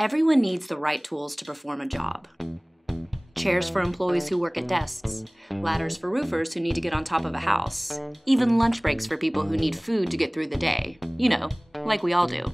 Everyone needs the right tools to perform a job. Chairs for employees who work at desks, ladders for roofers who need to get on top of a house, even lunch breaks for people who need food to get through the day. You know, like we all do.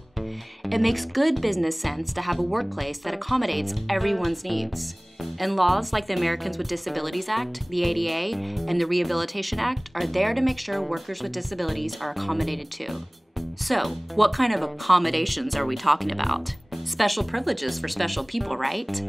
It makes good business sense to have a workplace that accommodates everyone's needs. And laws like the Americans with Disabilities Act, the ADA, and the Rehabilitation Act are there to make sure workers with disabilities are accommodated too. So, what kind of accommodations are we talking about? Special privileges for special people, right?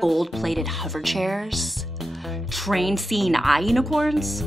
Gold plated hover chairs? Train seeing eye unicorns?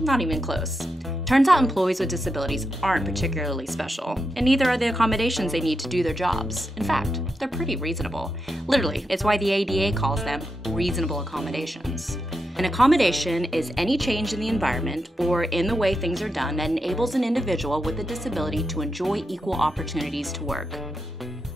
Not even close. Turns out employees with disabilities aren't particularly special, and neither are the accommodations they need to do their jobs. In fact, they're pretty reasonable. Literally, it's why the ADA calls them reasonable accommodations. An accommodation is any change in the environment or in the way things are done that enables an individual with a disability to enjoy equal opportunities to work.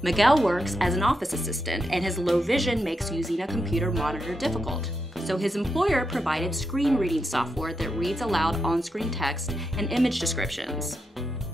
Miguel works as an office assistant, and his low vision makes using a computer monitor difficult. So his employer provided screen reading software that reads aloud on screen text and image descriptions.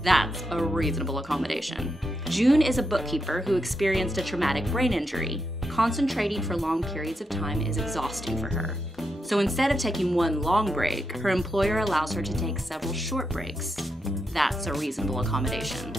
That's a reasonable accommodation. June is a bookkeeper who experienced a traumatic brain injury. Concentrating for long periods of time is exhausting for her. So instead of taking one long break, her employer allows her to take several short breaks. That's a reasonable accommodation.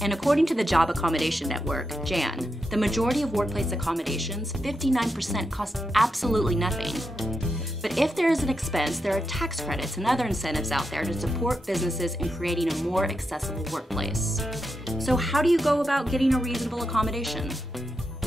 And according to the Job Accommodation Network, JAN, the majority of workplace accommodations, 59%, cost absolutely nothing. But if there is an expense, there are tax credits and other incentives out there to support businesses in creating a more accessible workplace. So, how do you go about getting a reasonable accommodation?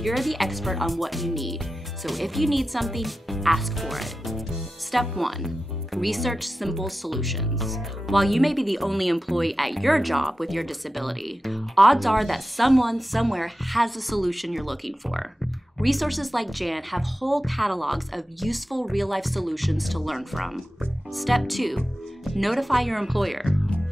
You're the expert on what you need, so if you need something, ask for it. Step 1 Research simple solutions. While you may be the only employee at your job with your disability, odds are that someone somewhere has a solution you're looking for. Resources like JAN have whole catalogs of useful real life solutions to learn from. Step 2 Notify your employer.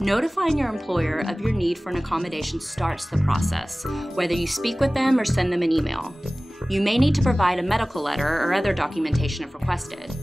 Notifying your employer of your need for an accommodation starts the process, whether you speak with them or send them an email. You may need to provide a medical letter or other documentation if requested.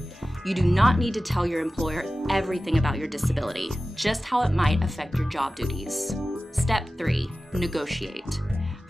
You do not need to tell your employer everything about your disability, just how it might affect your job duties. Step 3 Negotiate.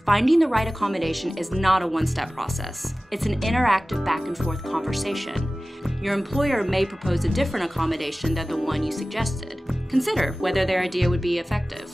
Finding the right accommodation is not a one step process, it's an interactive back and forth conversation. Your employer may propose a different accommodation than the one you suggested. Consider whether their idea would be effective,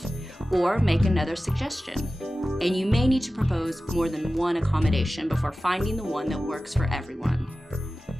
or make another suggestion. And you may need to propose more than one accommodation before finding the one that works for everyone.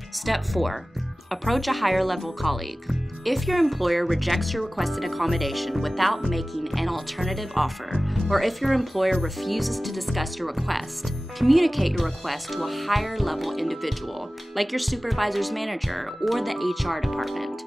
Step 4 Approach a higher level colleague. If your employer rejects your requested accommodation without making an alternative offer, or if your employer refuses to discuss your request, communicate your request to a higher level individual, like your supervisor's manager or the HR department.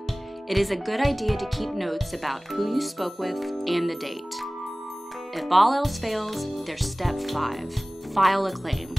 It is a good idea to keep notes about who you spoke with and the date. If all else fails, there's step five file a claim.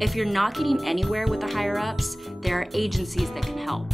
If you're not getting anywhere with the higher ups, there are agencies that can help.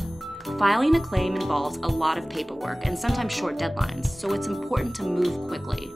Filing a claim involves a lot of paperwork and sometimes short deadlines, so it's important to move quickly.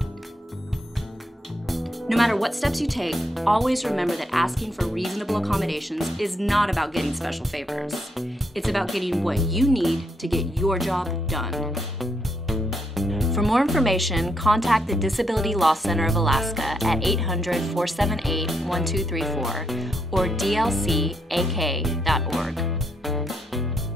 No matter what steps you take, always remember that asking for reasonable accommodations is not about getting special favors. It's about getting what you need to get your job done. For more information, contact the Disability Law Center of Alaska at 800 478 1234 or dlcak.org.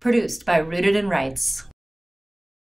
Produced by Rooted in Rights.